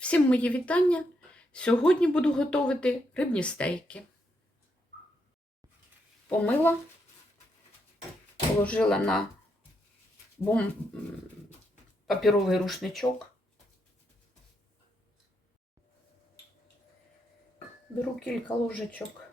Всім мої вітання. Сьогодні буду готувати рибні стейки. Помила, положила на бом... папіровий рушничок. Беру кілька ложечок.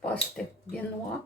Пасти бінуа.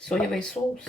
Соєвий соус.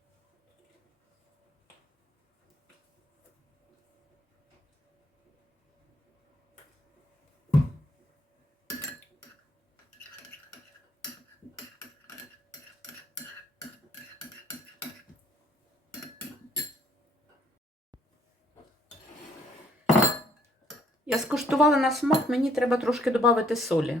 Я скуштувала на смак, мені треба трошки додати солі.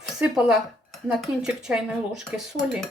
Всипала на кінчик чайної ложки солі,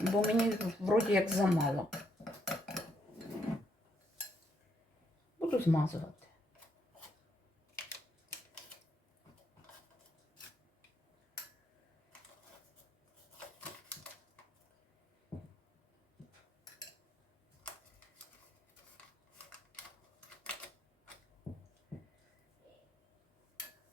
бо мені вроді як замало. Буду змазувати.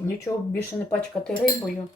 Щоб нічого більше не пачкати рибою,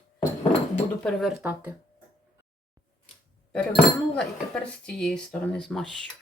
буду перевертати. Перевернула і тепер з цієї сторони змащу.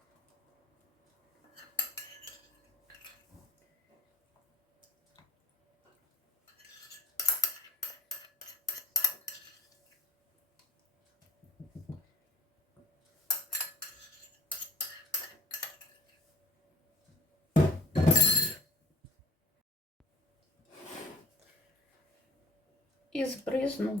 І збризну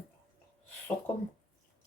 соком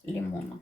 лимона.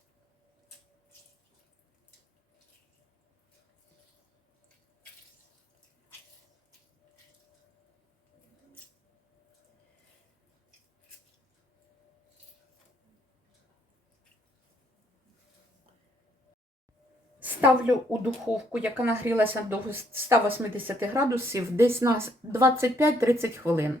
Ставлю у духовку, яка нагрілася до 180 градусів, десь на 25-30 хвилин.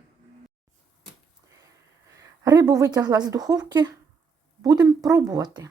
Рибу витягла з духовки, будемо пробувати.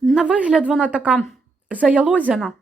На вигляд вона така заялозяна,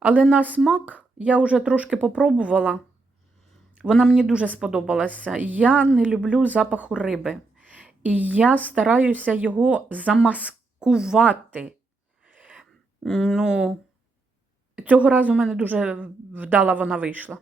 але на смак я вже трошки попробувала. Вона мені дуже сподобалася. Я не люблю запаху риби. І я стараюся його замаскувати. Ну, цього разу в мене дуже вдала вона вийшла.